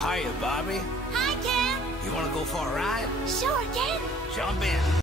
Hiya, Bobby. Hi, Ken. You want to go for a ride? Sure, Ken. Jump in.